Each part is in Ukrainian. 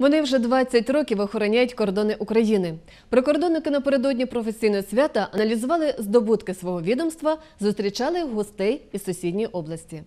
Вони вже 20 років охороняють кордони України. Прикордонники напередодні професійного свята аналізували здобутки свого відомства, зустрічали гостей із сусідньої області.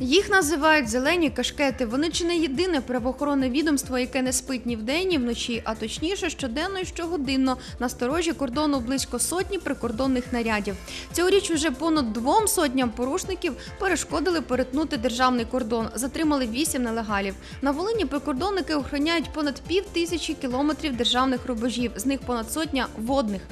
Їх називають зелені кашкети. Вони чи не єдине правоохоронне відомство, яке не спить ні вдень, ні вночі, а точніше щоденно і щогодинно на сторожі кордону близько сотні прикордонних нарядів. Цьогоріч уже понад двом сотням порушників перешкодили перетнути державний кордон. Затримали вісім нелегалів. На Волині прикордонники охороняють понад пів тисячі кілометрів державних рубежів, з них понад сотня водних.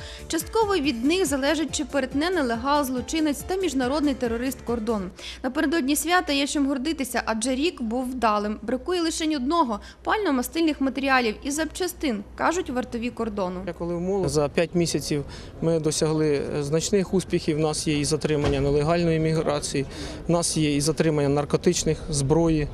Частково від них залежить, чи перетне нелегал, злочинець та міжнародний терорист кордон. Напередодні свята є чим гордитися, адже рік був вдалим. Бракує лише одного пально-мастильних матеріалів і запчастин, кажуть вартові кордону. Коли в молоді, за 5 місяців ми досягли значних успіхів. У нас є і затримання нелегальної міграції, у нас є і затримання наркотичних зброї.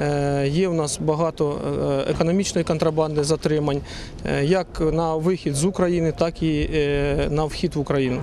е, Є в нас багато е, економічної контрабанди затримань, е, як на вихід з України, так і е, на вхід в Україну.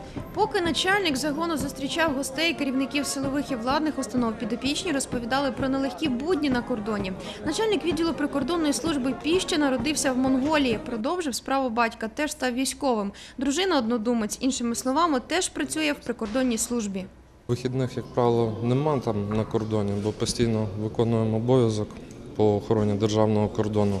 Поки начальник загону зустрічав гостей, керівників силових і владних установ підопічні розповідали про нелегкі будні на кордоні. Начальник відділу прикордонної служби Піща народився в Монголії, продовжив справу батька, теж став військовим. Дружина однодумець, іншими словами, теж працює в прикордонній службі. Вихідних, як правило, нема там на кордоні, бо постійно виконуємо обов'язок по охороні державного кордону.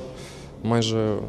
Майже е,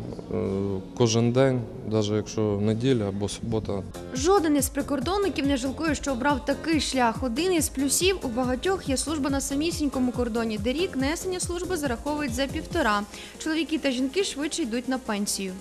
кожен день, навіть якщо неділя або субота, Жоден із прикордонників не жалкує, що обрав такий шлях. Один із плюсів у багатьох є служба на самісінькому кордоні, де рік несення служби зараховують за півтора. Чоловіки та жінки швидше йдуть на пенсію.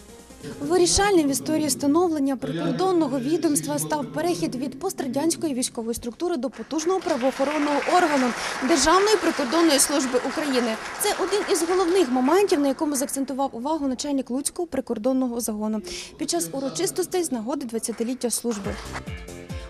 Вирішальним в історії становлення прикордонного відомства став перехід від пострадянської військової структури до потужного правоохоронного органу Державної прикордонної служби України. Це один із головних моментів, на якому заакцентував увагу начальник Луцького прикордонного загону під час урочистостей з нагоди 20-ліття служби.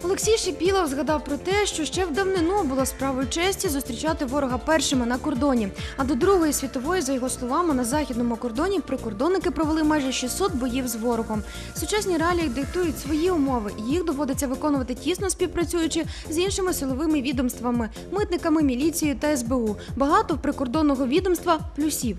Олексій Шипілов згадав про те, що ще в давнину було справою честі зустрічати ворога першими на кордоні. А до Другої світової, за його словами, на західному кордоні прикордонники провели майже 600 боїв з ворогом. Сучасні реалії диктують свої умови. Їх доводиться виконувати тісно співпрацюючи з іншими силовими відомствами, митниками, міліцією та СБУ. Багато в прикордонного відомства плюсів.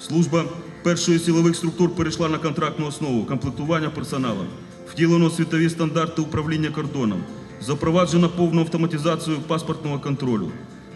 Служба першої силових структур перейшла на контрактну основу комплектування персоналом, втілено світові стандарти управління кордоном, запроваджено повну автоматизацію паспортного контролю,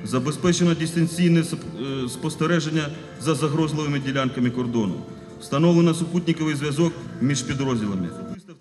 забезпечено дистанційне е, спостереження за загрозливими ділянками кордону, встановлено супутниковий зв'язок між підрозділами.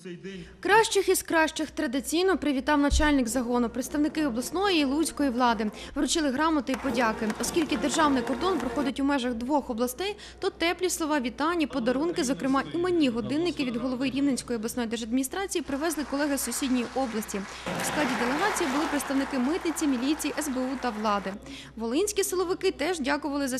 Цей день Кращих із кращих традиційно привітав начальник загону, представники обласної і луцької влади. Вручили грамоти і подяки. Оскільки державний кордон проходить у межах двох областей, то теплі слова вітання, подарунки, зокрема іменні годинники від голови Рівненської обласної держадміністрації, привезли колеги з сусідньої області. В складі делегації були представники митниці, міліції, СБУ та влади. Волинські силовики теж дякували за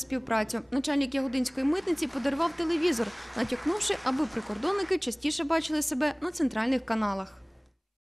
співпрацю. Начальник Ягодинської митниці подарував телевізор, натякнувши, аби прикордонники частіше бачили себе на центральних каналах.